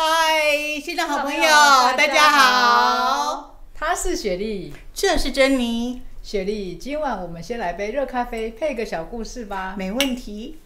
嗨，新的好朋友，大大家好，她是雪莉，这是珍妮，雪莉，今晚我们先来杯热咖啡，配个小故事吧。没问题。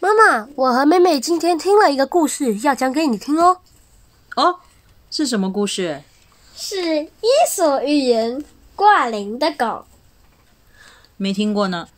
妈妈，我和妹妹今天听了一个故事，要讲给你听哦。哦，是什么故事？是《伊索寓言》挂铃的狗。没听过呢，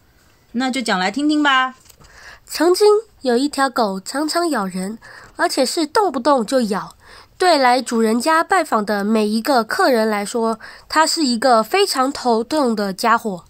那就讲来听听吧。曾经有一条狗，常常咬人，而且是动不动就咬。对来主人家拜访的每一个客人来说，它是一个非常头痛的家伙。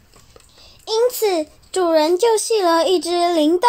因此，主人就系了一只铃铛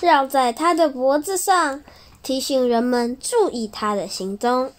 绕在它的脖子上，提醒人们注意它的行踪。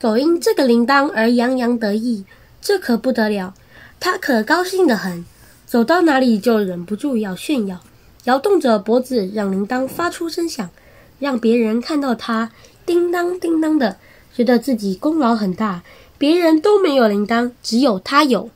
狗因这个铃铛而洋洋得意，这可不得了，它可高兴得很，走到哪里就忍不住要炫耀，摇动着脖子让铃铛发出声响，让别人看到它叮当叮当的，觉得自己功劳很大，别人都没有铃铛，只有它有。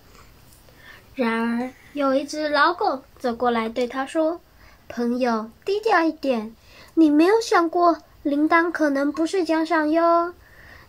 然而，有一只老狗走过来对他说：“朋友，低调一点，你没有想过铃铛可能不是奖赏哟，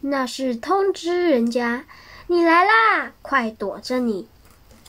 那是通知人家你来啦，快躲着你。”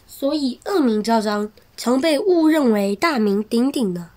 所以恶名昭彰，常被误认为大名鼎鼎的。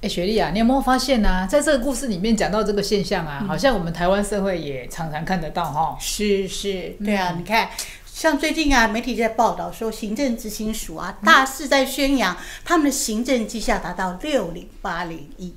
哎，雪莉啊，你有没有发现呢、在这个故事里面讲到这个现象啊，好像我们台湾社会也常常看得到哈。是是，对啊，你看，像最近啊，媒体在报道说，行政执行署啊，大肆在宣扬他们的行政绩效达到六零八零一。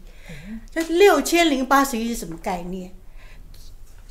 这六千零八十一是什么概念？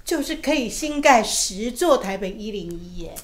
就是可以新盖十座台北一零一耶，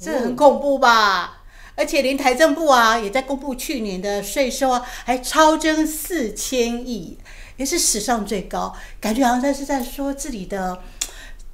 这很恐怖吧？而且连财政部啊，也在公布去年的税收啊，还超增四千亿，也是史上最高，感觉好像是在说自己的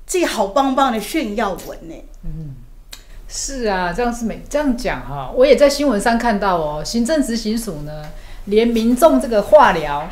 自己好棒棒的炫耀文呢。嗯是啊，这样是没这样讲哈、我也在新闻上看到哦，行政执行署呢，连民众这个化疗，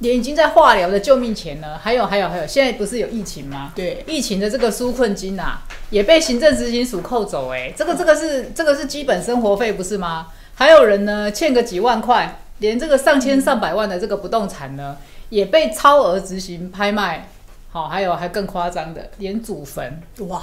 连已经在化疗的救命钱呢，还有还有还有，现在不是有疫情吗？对疫情的这个纾困金啊，也被行政执行署扣走哎、这个这个是这个是基本生活费不是吗？还有人呢欠个几万块，连这个上千上百万的这个不动产呢，也被超额执行拍卖。好，还有还更夸张的，连祖坟哇，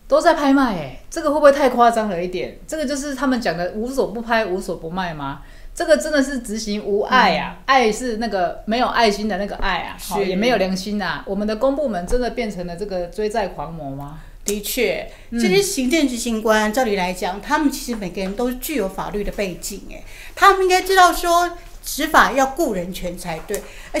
都在拍卖哎，这个会不会太夸张了一点？这个就是他们讲的无所不拍、无所不卖吗？这个真的是执行无爱啊，爱是那个没有爱心的那个爱啊，好也没有良心啊。我们的公部门真的变成了这个追债狂魔吗？的确，这些行政执行官，照理来讲，他们其实每个人都具有法律的背景，哎，他们应该知道说执法要顾人权才对，而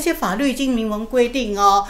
且法律已经明文规定哦。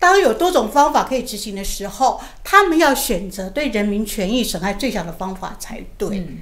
当有多种方法可以执行的时候，他们要选择对人民权益损害最小的方法才对。嗯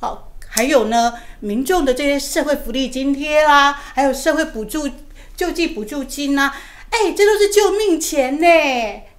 好，还有呢，民众的这些社会福利津贴啦，还有社会补助、救济补助金呐、哎，这都是救命钱呢。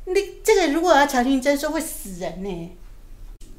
你这个如果要强行征收，会死人呢。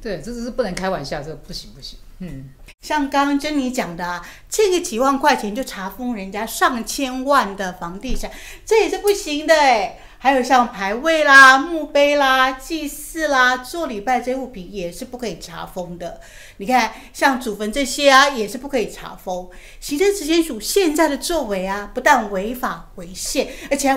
对，这只是不能开玩笑，这个不行不行。嗯，像刚刚珍妮讲的啊，欠个几万块钱就查封人家上千万的房地产，这也是不行的哎。还有像牌位啦、墓碑啦、祭祀啦、做礼拜这些物品也是不可以查封的。你看，像祖坟这些啊，也是不可以查封。行政执行署现在的作为啊，不但违法违宪，而且还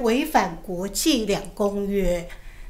违反国际两公约。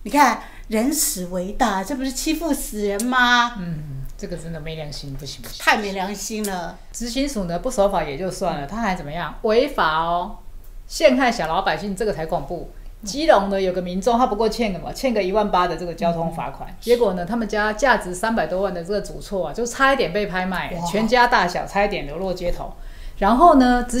你看，人死为大，这不是欺负死人吗？嗯，这个真的没良心，不行不行。太没良心了。执行署呢不守法也就算了，他还怎么样？违法哦，陷害小老百姓，这个才恐怖。基隆呢有个民众，他不过欠个嘛，欠个一万八的这个交通罚款，结果呢，他们家价值三百多万的这个主错啊，就差一点被拍卖，全家大小差一点流落街头。然后呢，执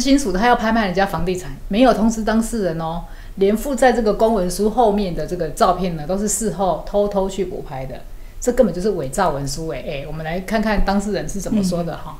行署他要拍卖人家房地产，没有通知当事人哦，连附在这个公文书后面的这个照片呢，都是事后偷偷去补拍的，这根本就是伪造文书哎哎，我们来看看当事人是怎么说的哈。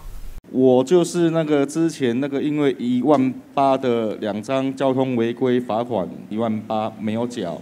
我就是那个之前那个因为一万八的两张交通违规罚款一万八没有缴，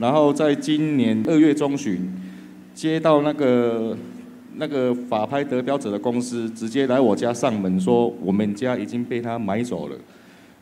然后在今年二月中旬接到那个那个法拍得标者的公司直接来我家上门说我们家已经被他买走了，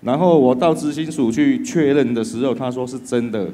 然后我到执行署去确认的时候，他说是真的。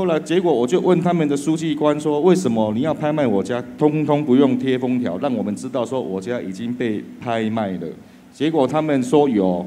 后来结果我就问他们的书记官说，为什么你要拍卖我家，通通不用贴封条，让我们知道说我家已经被拍卖了。结果他们说有，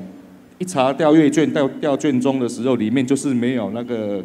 一查调阅卷调调卷中的时候，里面就是没有那个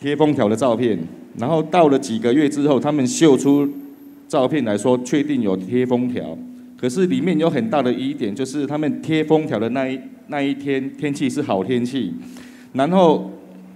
贴封条的照片。然后到了几个月之后，他们秀出照片来说，确定有贴封条。可是里面有很大的疑点，就是他们贴封条的那一那一天天气是好天气，然后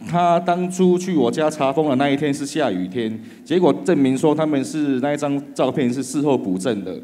他当初去我家查封的那一天是下雨天，结果证明说他们是那一张照片是事后补正的。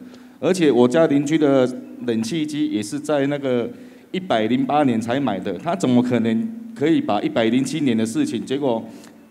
而且我家邻居的冷气机也是在那个一百零八年才买的，他怎么可能可以把一百零七年的事情，结果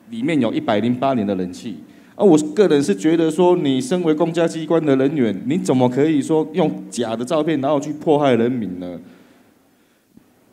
里面有一百零八年的冷气？而我个人是觉得说，你身为公家机关的人员，你怎么可以说用假的照片，然后去迫害人民呢？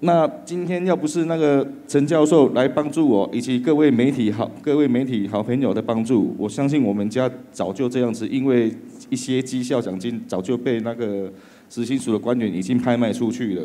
那今天要不是那个陈教授来帮助我，以及各位媒体好各位媒体好朋友的帮助，我相信我们家早就这样子，因为一些绩效奖金早就被那个执行署的官员已经拍卖出去了。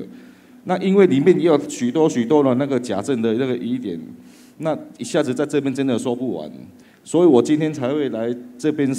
那因为里面也有许多许多的那个假证的那个疑点，那一下子在这边真的说不完，所以我今天才会来这边。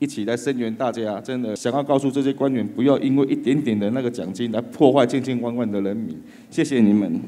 一起来声援大家，真的想要告诉这些官员，不要因为一点点的那个奖金来破坏千千万万的人民。谢谢你们。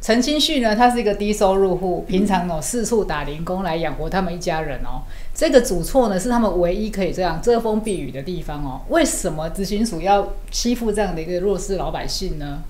陈清旭呢，他是一个低收入户，平常哦四处打零工来养活他们一家人哦。这个主错呢，是他们唯一可以这样遮风避雨的地方哦。为什么执行署要欺负这样的一个弱势老百姓呢？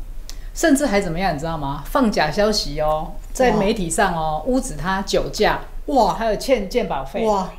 甚至还怎么样，你知道吗？放假消息哦，在媒体上哦，污指他酒驾哇，还有欠鉴保费哇，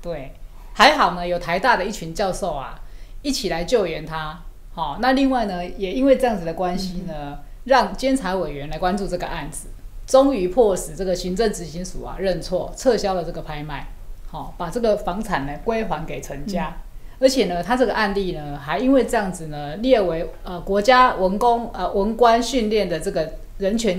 对。还好呢，有台大的一群教授啊，一起来救援他。好，那另外呢，也因为这样子的关系呢，让监察委员来关注这个案子，终于迫使这个行政执行署啊认错，撤销了这个拍卖，好，把这个房产呢归还给陈家。而且呢，他这个案例呢，还因为这样子呢，列为呃国家文工呃文官训练的这个人权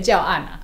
教案啊。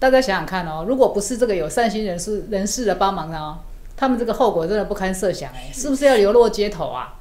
大家想想看哦，如果不是这个有善心人士人士的帮忙呢？他们这个后果真的不堪设想，哎，是不是要流落街头啊？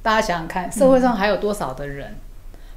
大家想想看，社会上还有多少的人，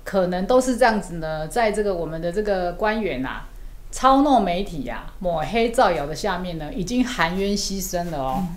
可能都是这样子呢？在这个我们的这个官员啊，操弄媒体呀，抹黑造谣的下面呢，已经含冤牺牲了哦。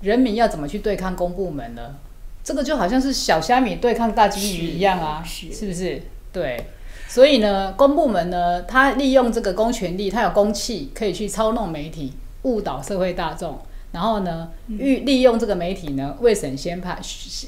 人民要怎么去对抗公部门呢？这个就好像是小虾米对抗大金鱼一样啊，是不是？对，所以呢，公部门呢，他利用这个公权力，他有公器，可以去操弄媒体，误导社会大众。然后呢，利利用这个媒体呢，未审先判，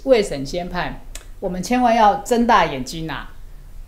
未审先判，我们千万要睁大眼睛呐，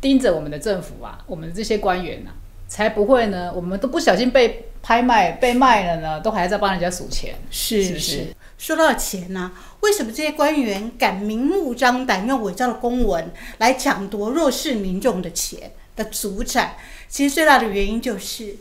盯着我们的政府啊，我们这些官员呐，才不会呢，我们都不小心被拍卖、被卖了呢，都还在帮人家数钱，是是。说到钱呢，为什么这些官员敢明目张胆用伪造的公文来抢夺弱势民众的钱的主产？其实最大的原因就是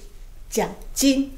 奖金。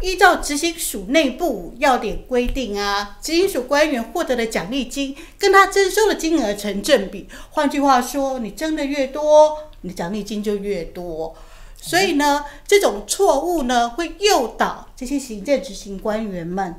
依照执行署内部要点规定啊，执行署官员获得的奖励金跟他征收的金额成正比。换句话说，你征的越多，你的奖励金就越多。所以呢，这种错误呢，会诱导这些行政执行官员们，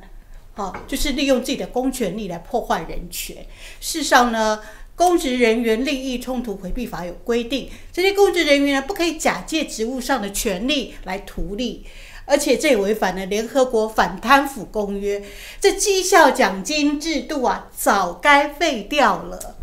好，就是利用自己的公权力来破坏人权。事实上呢，公职人员利益冲突回避法有规定，这些公职人员呢，不可以假借职务上的权利来图利。而且这也违反了联合国反贪腐公约，这绩效奖金制度啊，早该废掉了。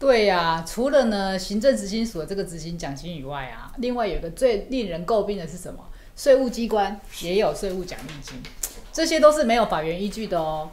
对呀，除了呢行政执行署的这个执行奖金以外啊，另外有个最令人诟病的是什么？税务机关也有税务奖励金，这些都是没有法源依据的哦。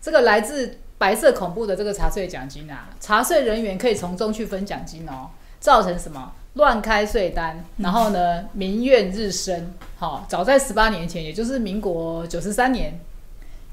这个来自白色恐怖的这个查税奖金啊，查税人员可以从中去分奖金哦，造成什么？乱开税单，然后呢，民怨日深。好，早在十八年前，也就是民国九十三年，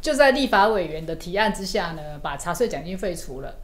就在立法委员的提案之下呢，把茶税奖金废除了。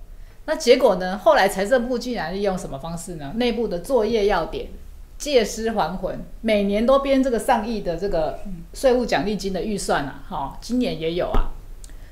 那结果呢？后来财政部竟然利用什么方式呢？内部的作业要点，借尸还魂，每年都编这个上亿的这个税务奖励金的预算啊。好，今年也有啊。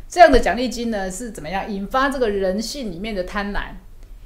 这样的奖励金呢，是怎么样引发这个人性里面的贪婪？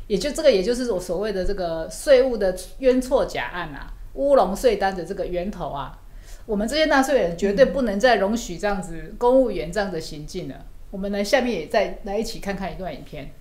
也就这个，也就是我所谓的这个税务的冤错假案啊，乌龙税单的这个源头啊，我们这些纳税人绝对不能再容许这样子公务员这样的行径了。我们呢，下面也再来一起看看一段影片。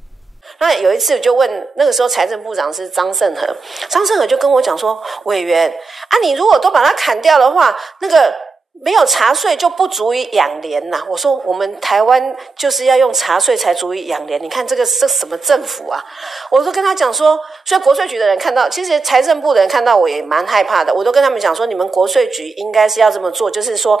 那有一次就问那个时候财政部长是张盛和，张盛和就跟我讲说：“委员啊，你如果都把它砍掉的话，那个没有茶税就不足以养廉呐、我说我们台湾就是要用茶税才足以养廉。你看这个是什么政府啊？我都跟他讲说，所以国税局的人看到，其实财政部的人看到我也蛮害怕的。我都跟他们讲说，你们国税局应该是要这么做，就是说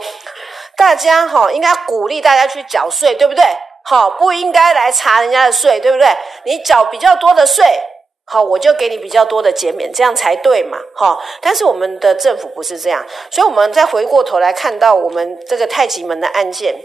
大家哈、应该鼓励大家去缴税，对不对？好、不应该来查人家的税，对不对？你缴比较多的税，好，我就给你比较多的减免，这样才对嘛，哈。但是我们的政府不是这样，所以我们再回过头来看到我们这个太极门的案件，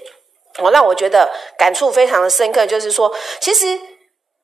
我让我觉得感触非常的深刻，就是说，其实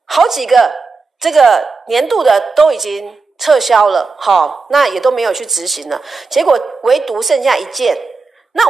好几个这个年度的都已经撤销了，哈，那也都没有去执行了，结果唯独剩下一件，那。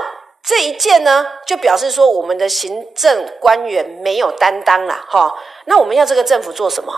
这一件呢，就表示说我们的行政官员没有担当啦，哈。那我们要这个政府做什么？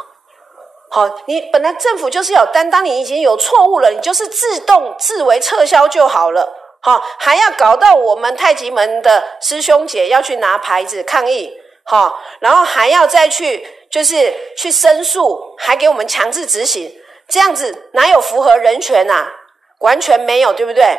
好，你本来政府就是有担当，你已经有错误了，你就是自动自为撤销就好了。好，还要搞到我们太极门的师兄姐要去拿牌子抗议，好，然后还要再去就是去申诉，还给我们强制执行，这样子哪有符合人权呐、完全没有，对不对？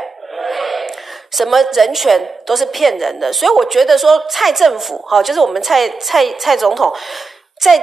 什么人权都是骗人的，所以我觉得说蔡政府哈，就是我们蔡蔡蔡总统，在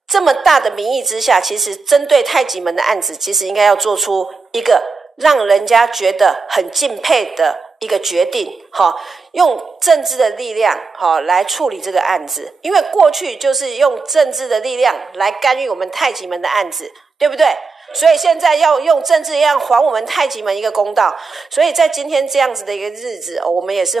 这么大的名义之下，其实针对太极门的案子，其实应该要做出一个让人家觉得很敬佩的一个决定，哈，用政治的力量哈来处理这个案子，因为过去就是用政治的力量来干预我们太极门的案子，对不对？所以现在要用政治一样还我们太极门一个公道。所以在今天这样子的一个日子，我们也是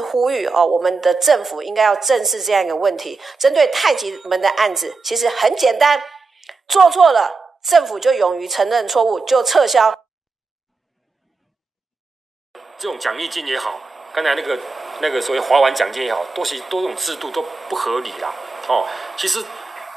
呼吁哦，我们的政府应该要正视这样一个问题。针对太极门的案子，其实很简单，做错了，政府就勇于承认错误，就撤销。这种奖励金也好，刚才那个那个所谓划完奖金也好，多些多种制度都不合理啦。哦，其实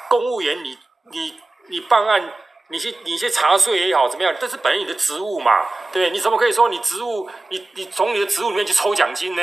公务员你你你办案，你去你去查税也好，怎么样？这是本来你的职务嘛，对不对？你怎么可以说你职务你你从你的职务里面去抽奖金呢？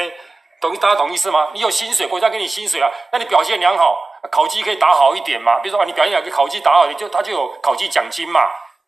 懂大家懂意思吗？你有薪水，国家给你薪水啊，那你表现良好，考绩可以打好一点嘛。比如说啊，你表现良好，考绩打好，你就他就有考绩奖金嘛，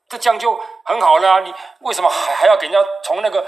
这这样就很好了。你为什么还还要给人家从那个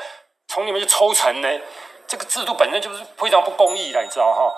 从里面去抽成呢？这个制度本身就是非常不公义的，你知道哈？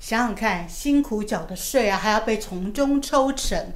想想看，辛苦缴的税啊，还要被从中抽成，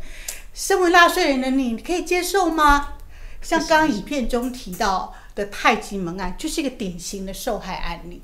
身为纳税人的你，你可以接受吗？像刚刚影片中提到的太极门案，就是一个典型的受害案例。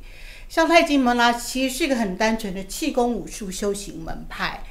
像太极门啊，其实是一个很单纯的气功武术修行门派。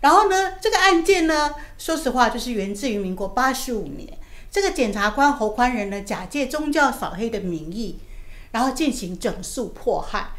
然后呢，这个案件呢，说实话，就是源自于民国八十五年，这个检察官侯宽仁呢，假借宗教扫黑的名义，然后进行整肃迫害。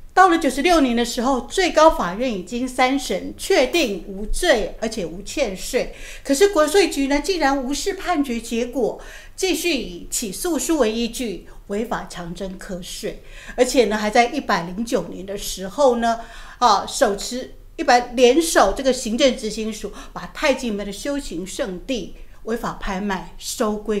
到了九十六年的时候，最高法院已经三审确定无罪，而且无欠税。可是国税局呢，竟然无视判决结果，继续以起诉书为依据，违法强征课税，而且呢，还在一百零九年的时候呢，啊，手持一百联手这个行政执行署，把太极门的修行圣地违法拍卖，收归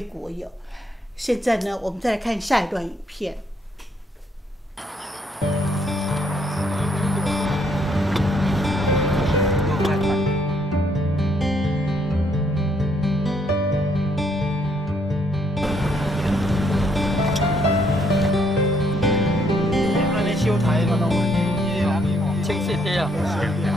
国有。现在呢，我们再来看下一段影片。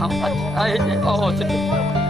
好，哎哦，這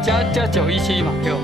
加加九一七嘛，給我。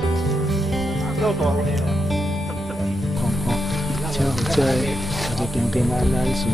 就在就中间安安是。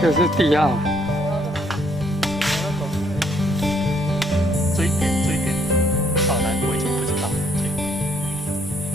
这是第二。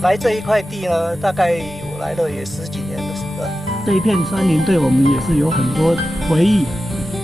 来这一块地呢，大概我来了也十几年的时间。这一片山林对我们也是有很多回忆。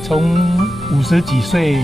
从五十几岁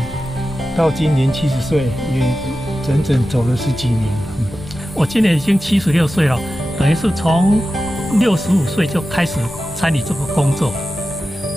到今年七十岁，也整整走了十几年了。我今年已经七十六岁了，等于是从六十五岁就开始参与这个工作。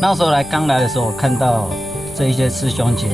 那时候来刚来的时候，我看到这一些师兄姐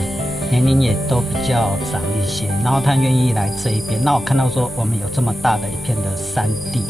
年龄也都比较长一些，然后他愿意来这一边。那我看到说我们有这么大的一片的山地，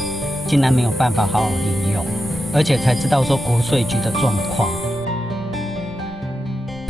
竟然没有办法好好利用，而且才知道说国税局的状况。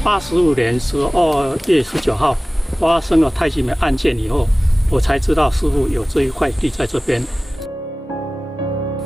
八十五年十二月十九号发生了太极门案件以后，我才知道师傅有这一块地在这边。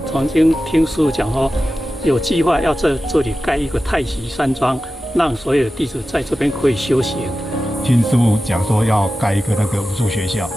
曾经听师傅讲说，有计划要在这里盖一个太极山庄，让所有的弟子在这边可以修行。听师傅讲说要盖一个那个武术学校，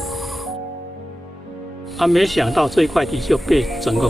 啊，没想到这一块地就被整个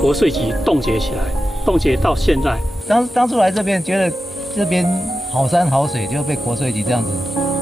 国税局冻结起来，冻结到现在。当当初来这边，觉得这边好山好水，就被国税局这样子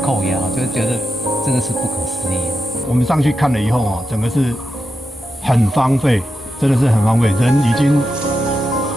扣押，就觉得真的是不可思议的。我们上去看了以后啊，整个是很荒废，真的是很荒废，人已经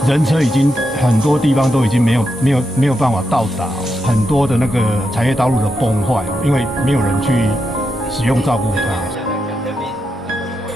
人车已经很多地方都已经没有没有没有办法到达，很多的那个产业道路的崩坏，因为没有人去使用照顾它。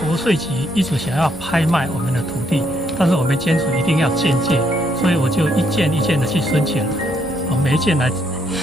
国税局一直想要拍卖我们的土地，但是我们坚持一定要建界，所以我就一件一件的去申请，我每一件来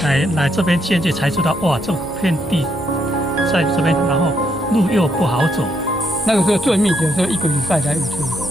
来来这边建界，才知道哇，这片地在这边，然后路又不好走。那个时候最密集的时候，一个礼拜才一次。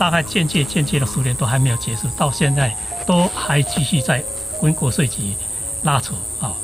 大概间接间接的十年都还没有结束，到现在都还继续在跟国税局拉扯啊。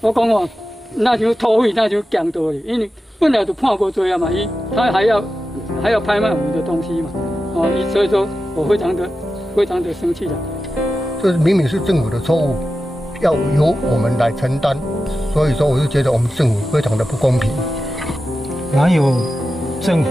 我讲哦，那就土匪那就强多了，因为本来就判过罪啊嘛，伊他还要还要拍卖我们的东西嘛，哦，所以说我非常的非常的生气的。这明明是政府的错误，要由我们来承担，所以说我就觉得我们政府非常的不公平。哪有政府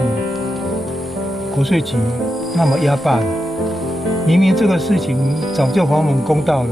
国税局那么压霸的？明明这个事情早就还我们公道了。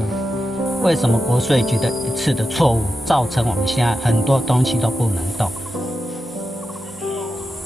为什么国税局的一次的错误，造成我们现在很多东西都不能动？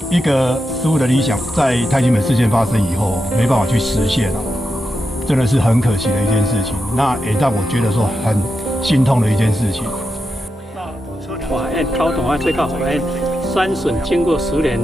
一个师傅的理想，在太极门事件发生以后，没办法去实现了，真的是很可惜的一件事情。那也让我觉得说很心痛的一件事情。法院高等法院最高法院三审经过十年，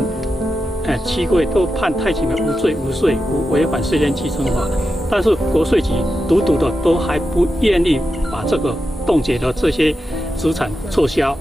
呃七个月都判太极门无罪无罪无违反税捐稽征法，但是国税局独独的都还不愿意把这个冻结的这些资产撤销。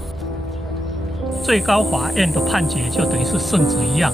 最高法院的判决就等于是圣旨一样，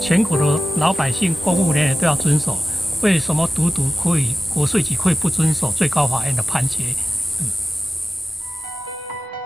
全国的老百姓、公务人员都要遵守。为什么独独可以国税局会不遵守最高法院的判决？嗯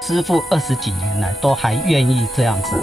师傅二十几年来都还愿意这样子，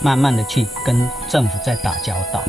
慢慢的去跟政府在打交道。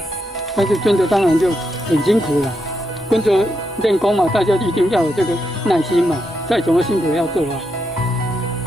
但是跟着当然就很辛苦了，跟着练功嘛，大家一定要有这个耐心嘛，再怎么辛苦也要做啊。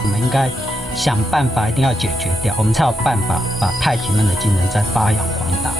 我们应该想办法，一定要解决掉，我们才有办法把太极门的精神再发扬光大。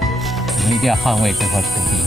我们一定要捍卫这块土地，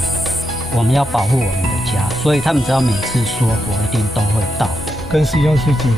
我们要保护我们的家，所以他们只要每次说，我一定都会到。跟师兄师姐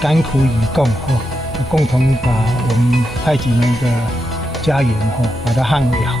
甘苦与共哈，共同把我们太极门的家园哈，把它捍卫好。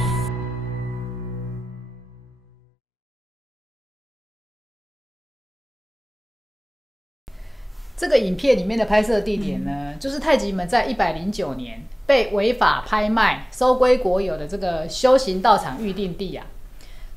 这个影片里面的拍摄地点呢，就是太极门在一百零九年被违法拍卖收归国有的这个修行道场预定地啊。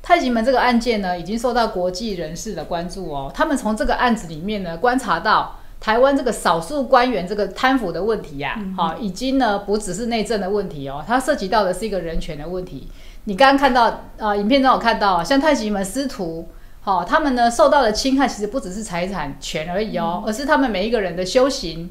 太极门这个案件呢，已经受到国际人士的关注哦。他们从这个案子里面呢，观察到台湾这个少数官员这个贪腐的问题呀，好，已经呢不只是内政的问题哦，它涉及到的是一个人权的问题。你刚刚看到啊，影片中有看到，像太极门师徒。好，他们呢受到的侵害其实不只是财产权而已哦，而是他们每一个人的修行、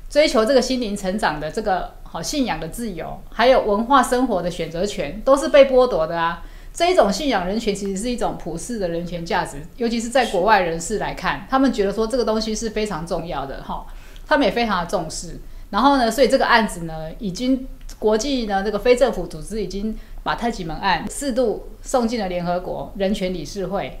追求这个心灵成长的这个好信仰的自由，还有文化生活的选择权，都是被剥夺的啊。这一种信仰人权其实是一种普世的人权价值，尤其是在国外人士来看，他们觉得说这个东西是非常重要的哈，他们也非常的重视。然后呢，所以这个案子呢，已经国际呢这个非政府组织已经把太极门案四度送进了联合国人权理事会。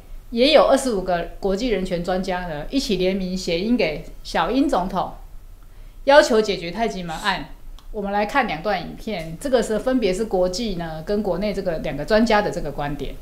也有二十五个国际人权专家呢，一起联名写音给小英总统，要求解决太极门案。我们来看两段影片，这个是分别是国际呢跟国内这个两个专家的这个观点。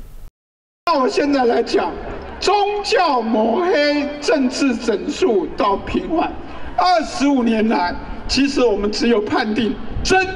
那我现在来讲，宗教抹黑、政治整肃到平缓，二十五年来，其实我们只有判定真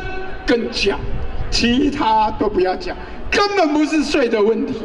跟假，其他都不要讲，根本不是税的问题。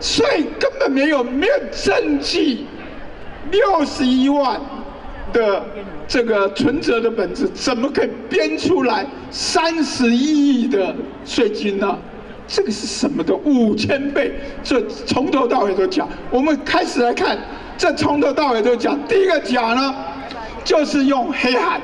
税根本没有没有证据，六十一万的这个存折的本子，怎么可以编出来三十一亿的税金呢？这个是什么的五千倍？这从头到尾都假。我们开始来看，这从头到尾都假。第一个假呢，就是用黑函，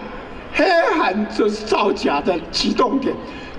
黑函就是造假的启动点。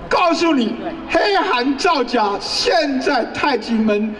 告诉你，黑函造假，现在太极门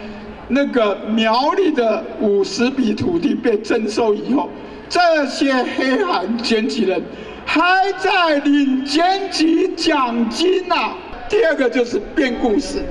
那个苗栗的五十笔土地被征收以后，这些黑函捡起人还在领检举奖金呐。第二个就是编故事，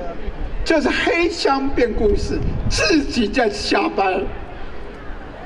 就是黑箱编故事，自己在瞎掰。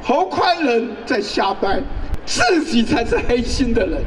侯宽仁在瞎掰，自己才是黑心的人。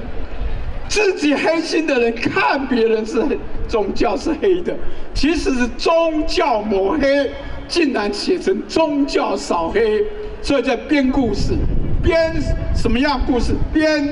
自己黑心的人看别人是宗教是黑的，其实是宗教抹黑，竟然写成宗教扫黑，所以在编故事，编什么样故事？编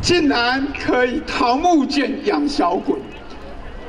竟然可以桃木剑养小鬼，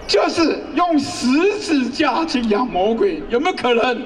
就是用十字架去养魔鬼，有没有可能？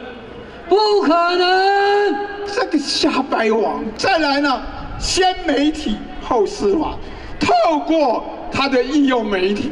不可能！这个瞎掰王。再来呢，先媒体后司法。透过他的应用媒体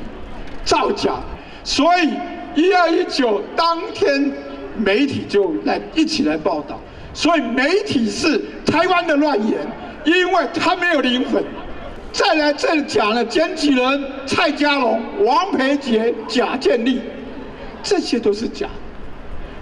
造假，所以一二一九当天媒体就来一起来报道，所以媒体是台湾的乱言，因为他没有灵魂。再来这讲了捡起人蔡家龙、王培杰、贾建立，这些都是假。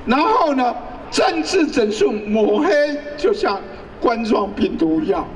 然后呢，政治整肃抹黑，就像冠状病毒一样。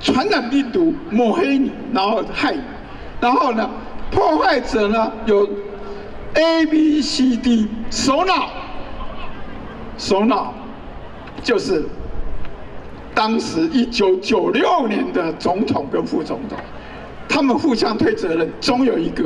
传染病毒抹黑你，然后害你，然后呢，破坏者呢有 A、B、C、D，首脑，首脑就是当时一九九六年的总统跟副总统，他们互相推责任，总有一个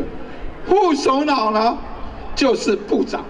副首脑呢就是部长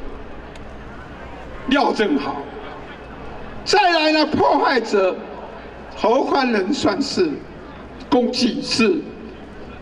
廖正豪，再来呢破坏者。侯宽仁算是攻击是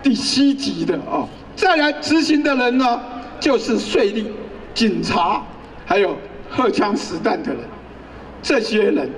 第七级的啊，再来执行的人呢，就是税吏、警察，还有荷枪实弹的人。这些人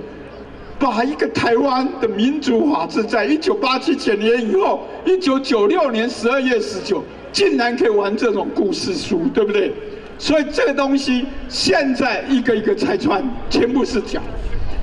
把一个台湾的民主法治，在一九八七九年以后，一九九六年十二月十九，竟然可以玩这种故事书，对不对？所以这个东西现在一个一个拆穿，全部是假，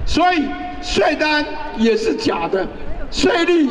所以。税单也是假的，税率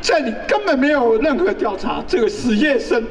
这里根本没有任何调查。这个史业生，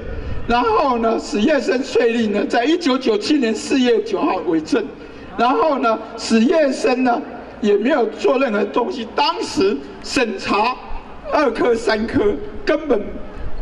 然后呢，史业生税率呢，在一九九七年四月九号为证，然后呢，史业生呢也没有做任何东西。当时审查二科三科根本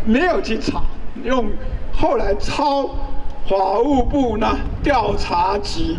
没有去查，用后来抄法务部呢调查局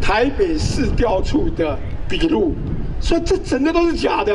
台北市调处的笔录。说这整个都是假的，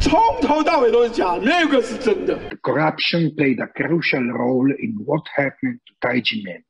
从头到尾都是假，没有一个是真的。Corruption played a crucial role in what happened to Taijimen.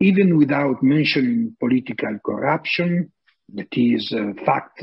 Even without mentioning political corruption, that is a fact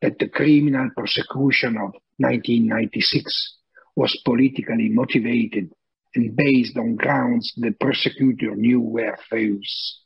that the criminal prosecution of 1996 was politically motivated and based on grounds the prosecutor knew were false.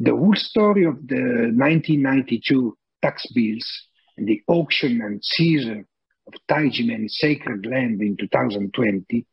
The whole story of the 1992 tax bills and the auction and seizure of Taijimen sacred land in 2020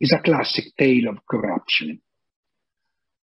is a classic tale of corruption.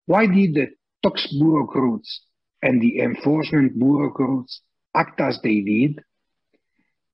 Why did the tax bureaucrats and the enforcement bureaucrats act as they did?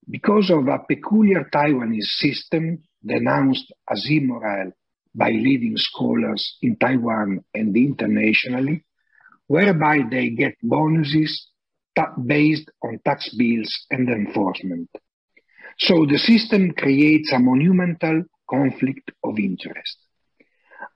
Because of a peculiar Taiwanese system denounced as immoral by leading scholars in Taiwan and internationally, whereby they get bonuses based on tax bills and enforcement. So the system creates a monumental conflict of interest.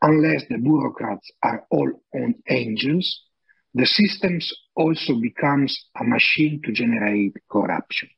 Unless the bureaucrats are all on angels, the systems also becomes a machine to generate corruption.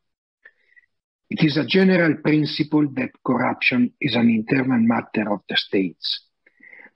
It is a general principle that corruption is an internal matter of the states.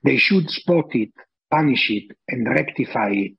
They should spot it, punish it, and rectify it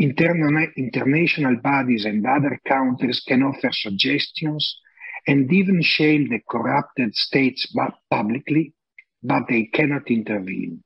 Internal, international bodies and other countries can offer suggestions and even shame the corrupted states publicly, but they cannot intervene.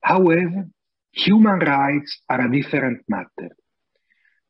However, human rights are a different matter.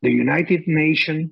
The United Nations,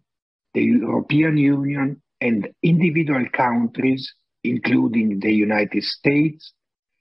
the European Union, and individual countries, including the United States,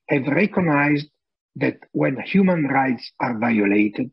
have recognized that when human rights are violated,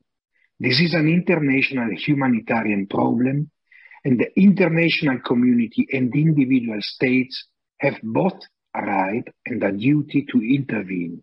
this is an international humanitarian problem, and the international community and individual states have both right and a duty to intervene.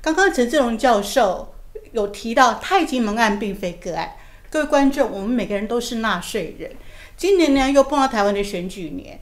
刚刚陈志荣教授有提到太极门案并非个案，各位观众，我们每个人都是纳税人。今年呢，又碰到台湾的选举年，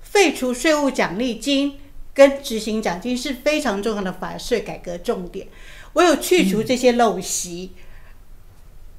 废除税务奖励金跟执行奖金是非常重要的法税改革重点。唯有去除这些陋习，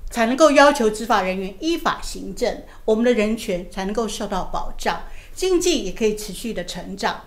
才能够要求执法人员依法行政，我们的人权才能够受到保障，经济也可以持续的成长。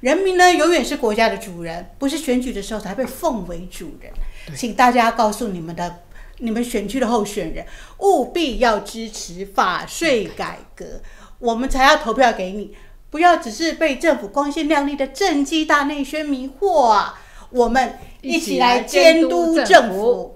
人民呢，永远是国家的主人，不是选举的时候才被奉为主人。请大家告诉你们的、你们选区的候选人，务必要支持法税改革，我们才要投票给你。不要只是被政府光鲜亮丽的政绩大内宣迷惑啊！我们一起来监督政府。